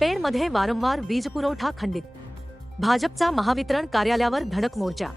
पेणमध्ये वारंवार वीज पुरवठा खंडित. भाजपचा महावितरण कार्यालयावर धडक मोर्चा.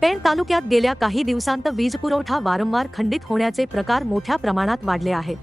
पेण तालुक्यात गेल्या काही दिवसांत वीज पुरवठा वारंवार खंडित होण्याचे प्रकार मोठ्या प्रमाणात वाढले आहेत.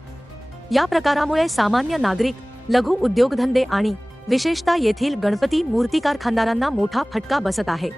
या प्रकारामुळे सामान्य नागरिक लघु उद्योगधंदे आणि विशेषतः येथील गणपती मूर्तिकार खानदारांना मोठा फटका बसत आहे.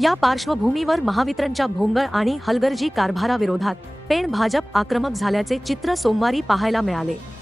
या पार्श्वभूमीवर महावितरणच्या भोंगळ आणि हलगर्जी कारभाराविरोधात पेण भाजप आक्रमक झाल्याचे चित्र सोमवारी पाहायला मिळाले.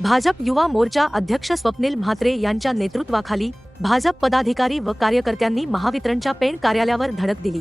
भाजप युवा मोर्चा अध्यक्ष स्वप्नील म्हात्रे यांच्या नेतृत्वाखाली भाजप पदाधिकारी व कार्यकर्त्यांनी महावितरणच्या पेण कार्यालयावर धडक दिली.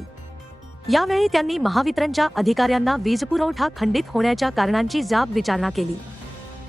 यावेळी त्यांनी महावितरणच्या अधिकाऱ्यांना वीजपुरवठा खंडित होण्याच्या कारणांची जाब विचारणा केली.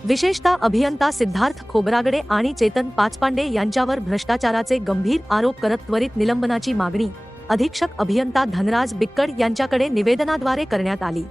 विशेषतः अभियंता सिद्धार्थ खोबरागडे आणि चेतन पाचपांडे यांच्यावर भ्रष्टाचाराचे गंभीर आरोप करत त्वरित निलंबनाची मागणी अधीक्षक अभियंता धनराज बिक्कड यांच्याकडे निवेदनाद्वारे करण्यात आली.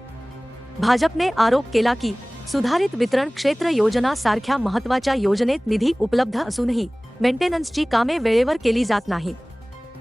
भाजपने आरोप केला की सुधारित वितरण क्षेत्र योजना सारख्या महत्त्वाच्या योजनेत निधी उपलब्ध असूनही मेंटेनन्सची कामे वेळेवर केली जात नाहीत.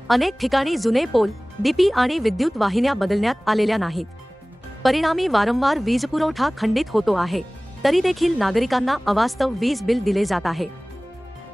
अनेक ठिकाणी जुने पोल डीपी आणि विद्युत वाहिन्या बदलण्यात आलेल्या नाहीत. परिणामी वारंवार वीज पुरवठा खंडित होतो आहे. तरी देखील नागरिकांना अवास्तव वीज बिल दिले जात आहे.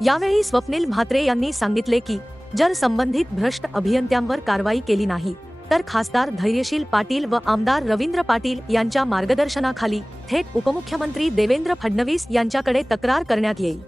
यावेळी स्वप्नील म्हात्रे यांनी सांगितले की जर संबंधित भ्रष्ट अभियंत्यांवर कारवाई केली नाही तर खासदार धैर्यशील पाटील व आमदार रवींद्र पाटील यांच्या मार्गदर्शनाखाली थेट उपमुख्यमंत्री देवेंद्र फडणवीस यांच्याकडे तक्रार करण्यात येईल.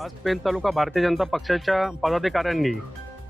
आज पेन तालुका भारतीय जनता पक्षाच्या पदाधिकाऱ्यांनी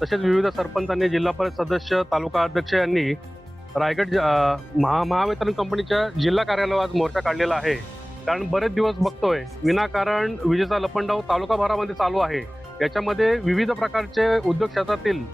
तसेच विविध सरपंचांनी जिल्हा परिषद सदस्य तालुका अध्यक्ष यांनी रायगड महा महावितरण कंपनीच्या जिल्हा कार्यालयावर आज मोर्चा काढलेला आहे. कारण बरेच दिवस बघतोय विनाकारण विजेचा लपंडाव तालुकाभरामध्ये चालू आहे. याच्यामध्ये विविध प्रकारचे उद्योग क्षेत्रातील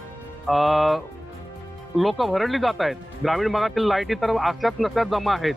लोक भरडली जात आहेत. ग्रामीण भागातील लाईटी तर असल्याच नसल्याच जमा आहेत.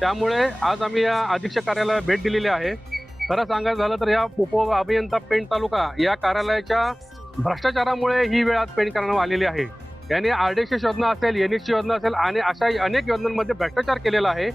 त्यामुळे आज आम्ही या अधीक्षक कार्यालयाला भेट दिलेली आहे. खरं सांगायचं झालं तर या उप अभियंता पेंट तालुका या कार्यालयाच्या भ्रष्टाचारामुळे ही वेळ आज पेंट करण्यात आलेली आहे. याने आरडीएस योजना असेल एनएसची योजना असेल आणि अशा अनेक योजनांमध्ये भ्रष्टाचार केलेला आहे.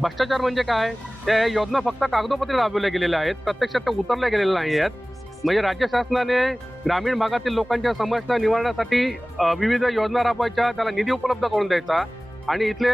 भ्रष्टाचार म्हणजे काय? त्या योजना फक्त कागदोपत्री राबवल्या गेलेल्या आहेत. प्रत्यक्षात त्या उतरल्या गेलेल्या नाही आहेत म्हणजे राज्य शासनाने ग्रामीण भागातील लोकांच्या समस्या निवारण्यासाठी विविध योजना राबवायच्या त्याला निधी उपलब्ध करून द्यायचा. आणि इथले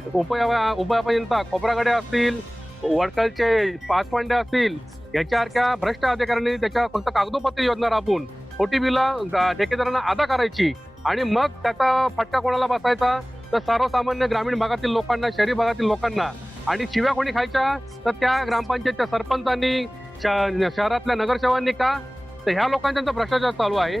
उपया उपअभियंता खोबरागडे असतील वडकलचे पाचपांडे असतील याच्यासारख्या भ्रष्ट अधिकाऱ्यांनी त्याच्या फक्त कागदोपत्री योजना राबवून ओटीबीला ठेकेदारांना अदा करायची आणि मग त्याचा फटका कोणाला बसायचा? तर सर्वसामान्य ग्रामीण भागातील लोकांना शहरी भागातील लोकांना. आणि शिव्या कोणी खायच्या? तर त्या ग्रामपंचायतच्या सरपंचांनी श- शहरातल्या नगरसेवांनी का? तर ह्या लोकांचा भ्रष्टाचार चालू आहे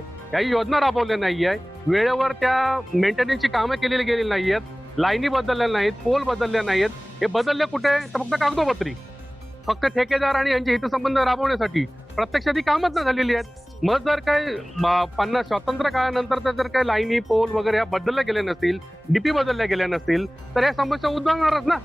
काही योजना राबवल्या नाही आहे. वेळेवर त्या मेंटेनन्सची कामं केलेली गेलेली नाही आहेत. लाईनी बदलल्या नाहीत पोल बदलल्या नाहीत. हे बदलले कुठे? तर फक्त कागदोपत्री. फक्त ठेकेदार आणि यांचे हितसंबंध राबवण्यासाठी प्रत्यक्षात ही कामच नाही झालेली आहेत. मग जर काही पन्नास स्वातंत्र्य काळानंतर जर काही लाईनी पोल वगैरे ह्या बदलल्या गेल्या नसतील डीपी बदलल्या गेल्या नसतील तर ह्या समस्या उद्भवणारच ना.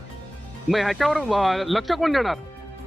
मग ह्याच्यावर लक्ष कोण देणार?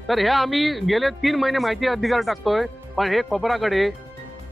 तर ह्या आम्ही गेले तीन महिने माहिती अधिकार टाकतोय. पण हे खोबरागडे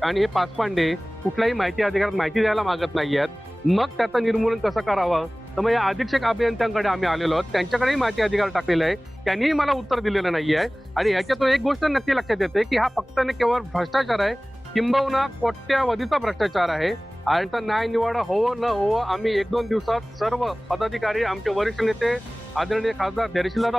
आणि हे पाचपांडे कुठल्याही माहिती अधिकारात माहिती द्यायला मागत नाही आहेत मग त्याचं निर्मूलन कसं करावं? तर मग या अधीक्षक अभियंत्यांकडे आम्ही आलेलो आहोत. त्यांच्याकडेही माहिती अधिकार टाकलेला आहे. त्यांनीही मला उत्तर दिलेलं नाही आहे आणि ह्याच्यातून एक गोष्ट नक्की लक्षात येते की हा फक्त आणि केवळ भ्रष्टाचार आहे. किंबहुना कोट्यावधीचा भ्रष्टाचार आहे. आणि तर न्याय निवाडा होवो न होवो आम्ही एक दोन दिवसात सर्व पदाधिकारी आमचे वरिष्ठ नेते आदरणीय खासदार धैर्यशीलदादा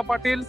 पाटील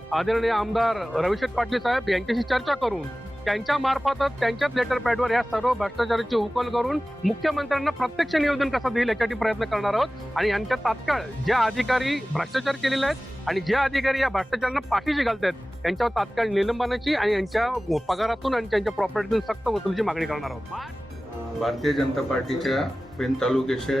आदरणीय आमदार रविशेठ पाटील साहेब यांच्याशी चर्चा करून त्यांच्या मार्फतच त्यांच्याच लेटर पॅडवर या सर्व भ्रष्टाचाराची उकल करून मुख्यमंत्र्यांना प्रत्यक्ष निवेदन कसं देईल यासाठी प्रयत्न करणार आहोत. आणि यांच्या तात्काळ ज्या अधिकारी भ्रष्टाचार केलेले आहेत आणि जे अधिकारी या भ्रष्टाचारांना पाठीशी घालतात त्यांच्यावर तात्काळ निलंबनाची आणि यांच्या पगारातून आणि त्यांच्या प्रॉपर्टीतून सक्त वसुलीची मागणी करणार आहोत. भारतीय जनता पार्टीच्या पेन तालुक्याचे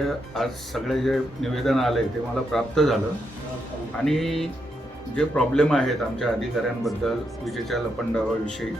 आज सगळे जे निवेदन आले ते मला प्राप्त झालं. आणि जे प्रॉब्लेम आहेत आमच्या अधिकाऱ्यांबद्दल विजेच्या लपंडावाविषयी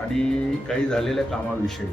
आणि काही झालेल्या कामाविषयी.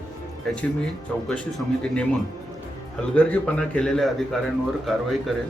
त्याची मी चौकशी समिती नेमून हलगर्जीपणा केलेल्या अधिकाऱ्यांवर कारवाई करेल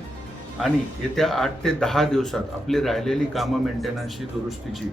आणि येत्या आठ ते दहा दिवसात आपली राहिलेली कामं मेंटेनन्सची दुरुस्तीची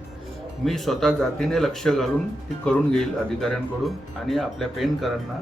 मी स्वतः जातीने लक्ष घालून ती करून घेईल अधिकाऱ्यांकडून आणि आपल्या पेनकरांना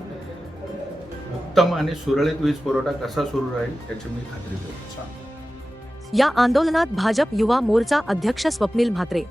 उत्तम आणि सुरळीत वीज पुरवठा कसा सुरू राहील याची मी खात्री करेन या आंदोलनात भाजप युवा मोर्चा अध्यक्ष स्वप्नील म्हात्रे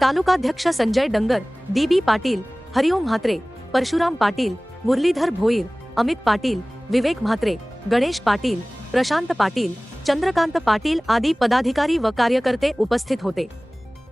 तालुकाध्यक्ष संजय डंगर डी बी पाटील हरिओम म्हात्रे परशुराम पाटील मुरलीधर भोईर अमित पाटील विवेक म्हात्रे गणेश पाटील प्रशांत पाटील चंद्रकांत पाटील आदी पदाधिकारी व कार्यकर्ते उपस्थित होते.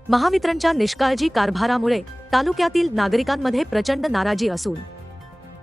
महावितरणच्या निष्काळजी कारभारामुळे तालुक्यातील नागरिकांमध्ये प्रचंड नाराजी असून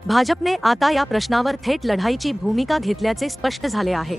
भाजपने आता या प्रश्नावर थेट लढाईची भूमिका घेतल्याचे स्पष्ट झाले आहे.